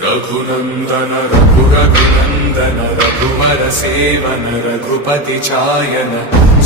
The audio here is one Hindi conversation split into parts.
రఘునందన రఘురఘునందన రఘువర సేవన రఘుపతి ఛాయన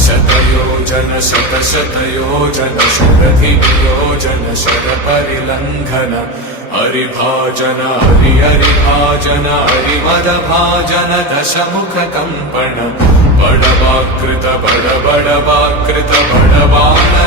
శతయోజన శత శతయోజన శరధి వియోజన శర పరిలంఘన హరిభాజన హరి హరిభాజన హరిమద భాజన దశముఖ కంపణ బడవాకృత బడ బడవాకృత బడ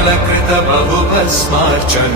बडवानलकृत बहुभस्मार्चन।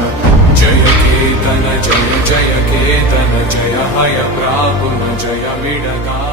जय केतन जय जय केतन जय हय प्रापुन जय मिडगापुगने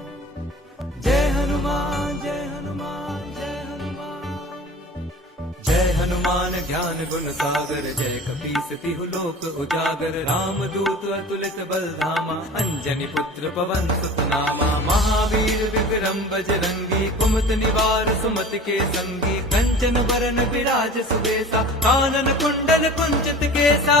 ज्ञान गुण सागर, जय कपीस तिहु लोक उजागर। राम दूत अतुलित बल धामा अंजनी पुत्र पवन सुतनामा। महावीर विक्रम बजरंगी, कुमत निवार सुमत के संगी। कंचन बरन विराज सुबेसा, कानन कुंडल कुंचित केसा।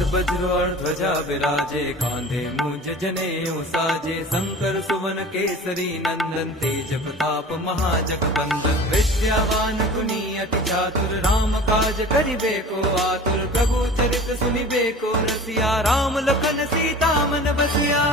वज्र और ध्वजा विराजे कांधे मुझ जने साजे शंकर सुवन केसरी नंदन तेज प्रताप महाजगबंदन विद्यावान गुनी अति चातुर राम काज करिबे को आतुर प्रभु चरित सुनिबे को रसिया राम लखन सीता मन बसिया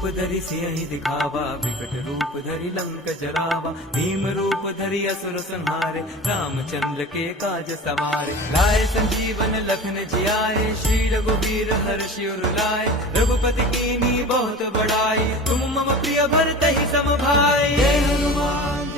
रूप धरि सिंह दिखावा, विकट रूप धरि लंक जरावा, भीम रूप धरि असुर संहारे, रामचंद्र के काज सवारे। लाए संजीवन लखन जियाए श्री रघुवीर हर्ष लाए रघुपति कीनी बहुत बड़ाई, तुम मम प्रिय भरत ही सम भाई हनुमान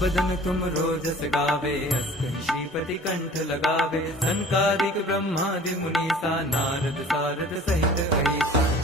बदन तुम रोज गावे हस श्रीपति कंठ लगावे। संकारिक ब्रह्मादि मुनीसा नारद सारद सहित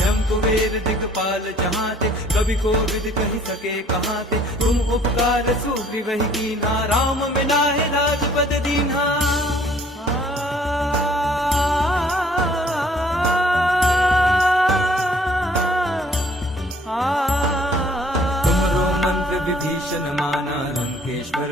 जम कुबेर दिखपाल जहाते कवि को विद कही सके कहाते। तुम उपकार सूफी वही कीना, राम मिलाए राजपद दीन्हा।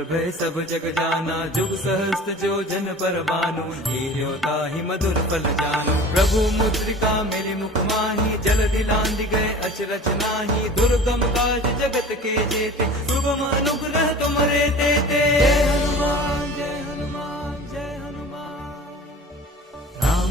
भय सब जग जाना, जुग सहस्त्र जो जन पर मानो होता ही मधुर फल जानो। प्रभु मुद्रिका मेरी मुख माही, जल दिलांद गए अचरच नाही। दुर्गम काज जगत के जेते सुगम अनुग्रह तुम रे देते हनुमान!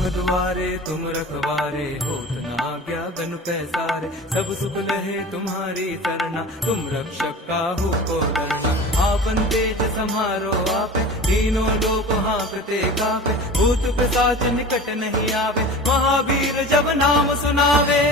राम द्वारे तुम रखवारे न आज्ञा गन पैसारे। सब सुख लहे तुम्हारी तरना तुम रक्षक का हो को डरना। आपन तेज समारो आपे, तीनों लोग हाँकते कापे। भूत पिशाच निकट नहीं आवे, महावीर जब नाम सुनावे।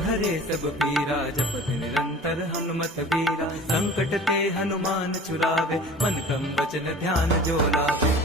हरे सब पीरा जपत निरंतर हनुमत बीरा संकट ते हनुमान चुरावे मन कम वचन ध्यान जो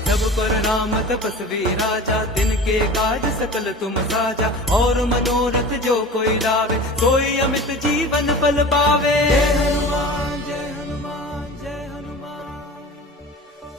सब पर नाम तपस्वी राजा दिन के काज सकल तुम साजा। और मनोरथ जो कोई लावे कोई अमित जीवन फल पावे।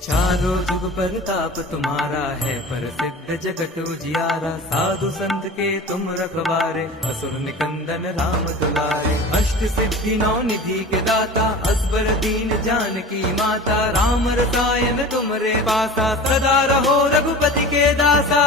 चारों जुग परताप तुम्हारा है प्रसिद्ध जगत उजियारा। साधु संत के तुम रखवारे, असुर निकंदन राम दुलारे। अष्ट सिद्धि नौ निधि के दाता असबर दीन जान की माता। राम रसायन तुमरे पासा, सदा रहो रघुपति के दासा।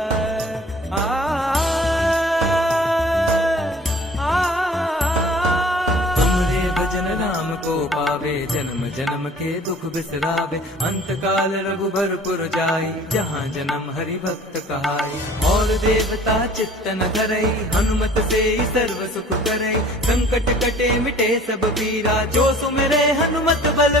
जन्म जन्म के दुख बिसरावे। अंत काल रघुभरपुर जाई जहाँ जन्म हरि भक्त कहाई और देवता चित्तन न धरई हनुमत से सर्व सुख करई संकट कटे मिटे सब पीरा, जो सुमरे हनुमत बल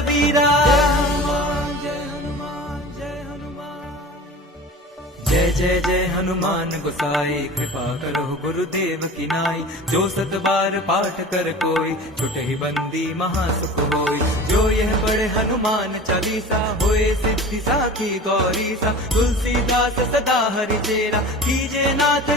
जय जय जय हनुमान गोसाई, कृपा करो गुरुदेव की नाई। जो सत बार पाठ कर कोई, छुट ही बंदी महासुख होई। जो यह पढ़े हनुमान चालीसा, होए सिद्धि साखी गौरी सा तुलसीदास सदा हरि चेरा कीजे नाथ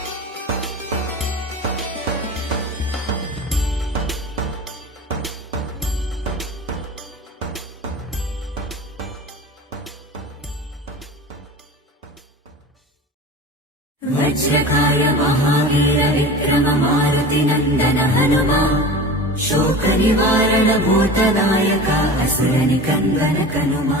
నివారణ భూతదాయక అసురని కన్వన కనుమా.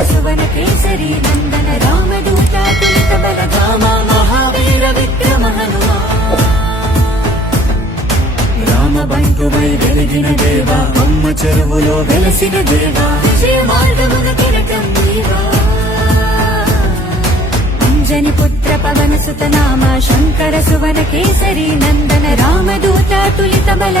మంగళ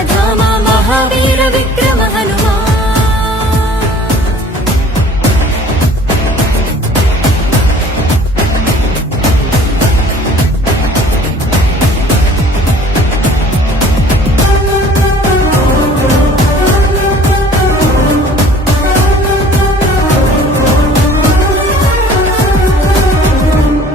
మహావీర విక్రమ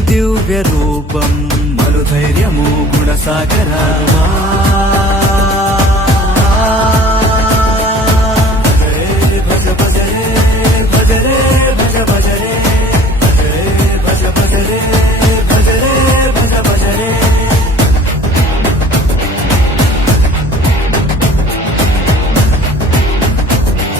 దివ్య రూపం మరుధైర్యము గుణసాగరా.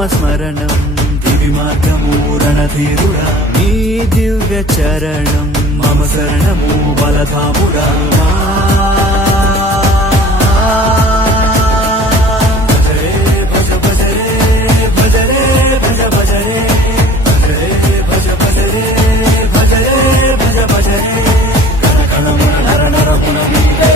నామస్మరణం దివి మార్గము రణధీరుడా. నీ దివ్య చరణం మమ శరణము బలధాముడా.